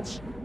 You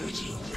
liberty.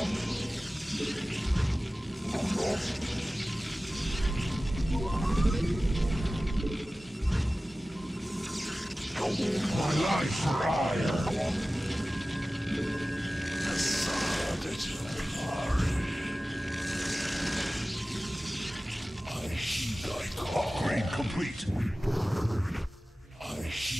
Bye.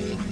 Thank you.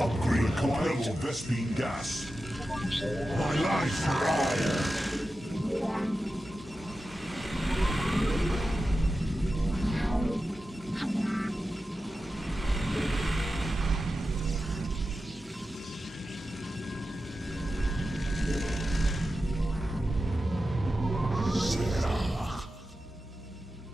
Upgrade comparable Vespene gas. My life for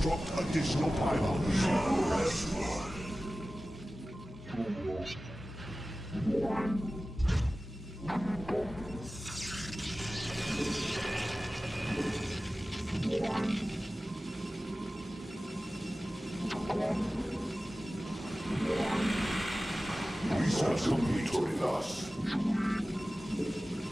construct additional pylons.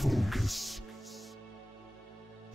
Focus.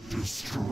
Destroy.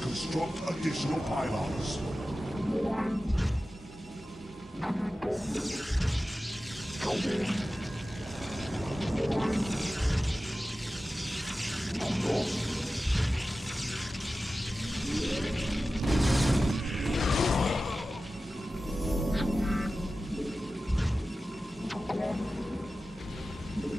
construct additional pylons.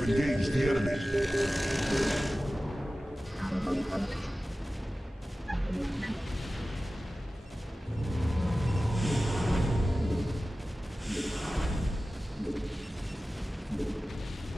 Have engaged the enemy.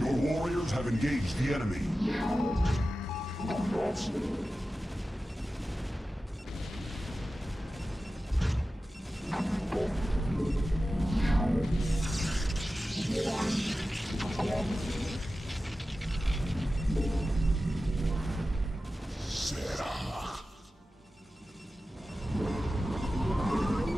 Your warriors have engaged the enemy.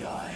Die.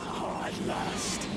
Ah, at last.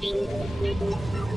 Teamwork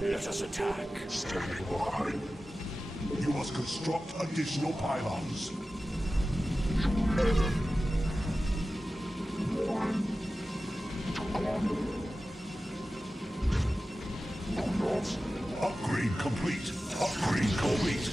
Let us attack. Standing by. You must construct additional pylons. Upgrade complete. Upgrade complete.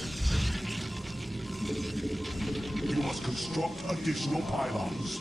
You must construct additional pylons.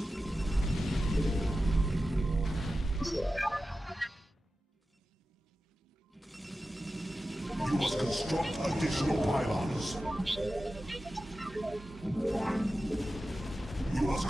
Must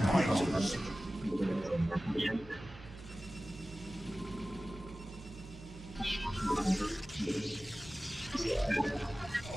pylons.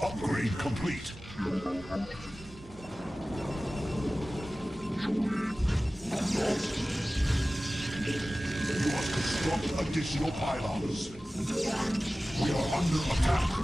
Upgrade complete. You must construct additional pylons. We are under attack.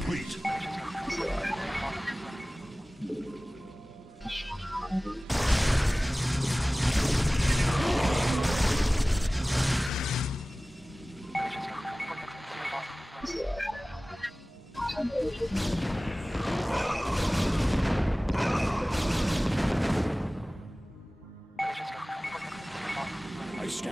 Complete.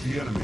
Have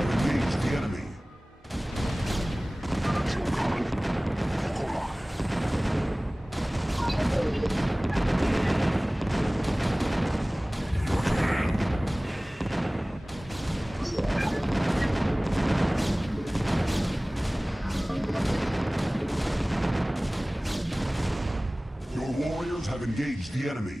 engaged the enemy.